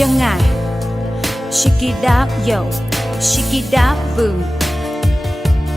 ยังไงชิกิดับโยชิกิดับบูม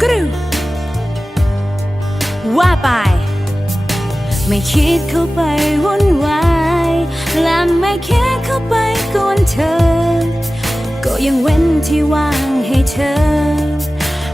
กรูว่าไป ไม่คิดเข้าไปวุ่นวายและไม่คิดเข้าไปกวนเธอ ก็ยังเว้นที่ว่างให้เธอ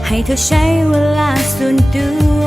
ให้เธอใช้เวลาส่วนตัว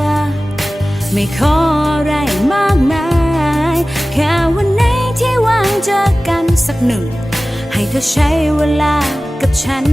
ไม่ขออะไรมาก สักหนึ่ง ให้เธอใช้เวลากับฉัน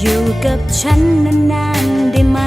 อยู่กับฉันนานๆได้ไหม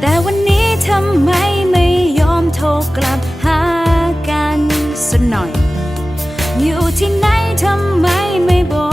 แต่วันนี้ทำไมไม่ยอมโทรกลับหากันสักหน่อย อยู่ที่ไหนทำไมไม่บอ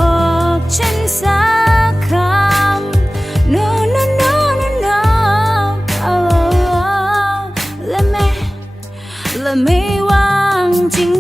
กฉันสักคำ no no no no no oh, oh, oh. และไม่และไม่ว่างจริง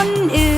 one is